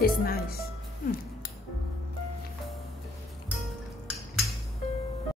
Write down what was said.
Tastes nice.